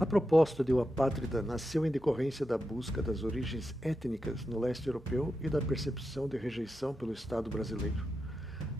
A proposta de O Apátrida nasceu em decorrência da busca das origens étnicas no leste europeu e da percepção de rejeição pelo Estado brasileiro.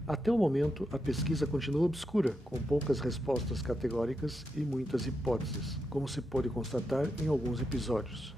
Até o momento, a pesquisa continua obscura, com poucas respostas categóricas e muitas hipóteses, como se pôde constatar em alguns episódios.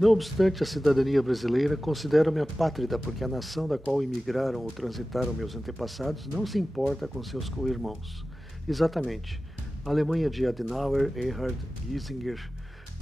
Não obstante a cidadania brasileira, considero-me apátrida porque a nação da qual imigraram ou transitaram meus antepassados não se importa com seus co-irmãos. Exatamente. A Alemanha de Adenauer, Erhard, Giesinger,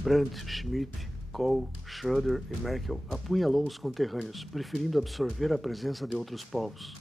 Brandt, Schmidt, Kohl, Schröder e Merkel apunhalou os conterrâneos, preferindo absorver a presença de outros povos.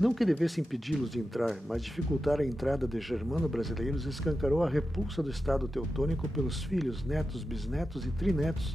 Não que devesse impedi-los de entrar, mas dificultar a entrada de germano-brasileiros escancarou a repulsa do Estado teutônico pelos filhos, netos, bisnetos e trinetos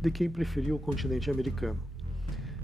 de quem preferiu o continente americano.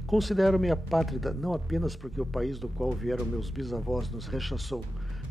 Considero-me apátrida não apenas porque o país do qual vieram meus bisavós nos rechaçou,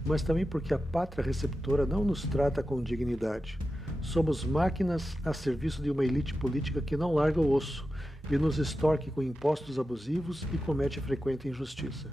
mas também porque a pátria receptora não nos trata com dignidade. Somos máquinas a serviço de uma elite política que não larga o osso e nos extorque com impostos abusivos e comete frequente injustiça.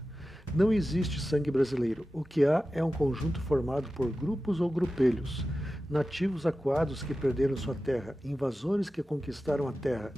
Não existe sangue brasileiro. O que há é um conjunto formado por grupos ou grupelhos, nativos acuados que perderam sua terra, invasores que conquistaram a terra,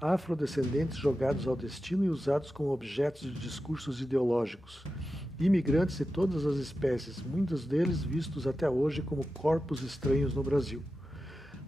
afrodescendentes jogados ao destino e usados como objetos de discursos ideológicos, imigrantes de todas as espécies, muitos deles vistos até hoje como corpos estranhos no Brasil.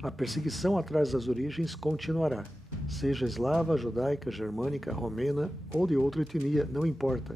A perseguição atrás das origens continuará, seja eslava, judaica, germânica, romena ou de outra etnia, não importa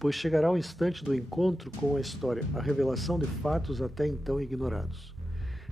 pois chegará o instante do encontro com a história, a revelação de fatos até então ignorados.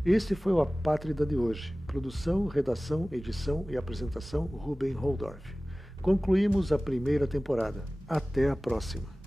Este foi o Apátrida de hoje. Produção, redação, edição e apresentação Ruben Holdorf. Concluímos a primeira temporada. Até a próxima.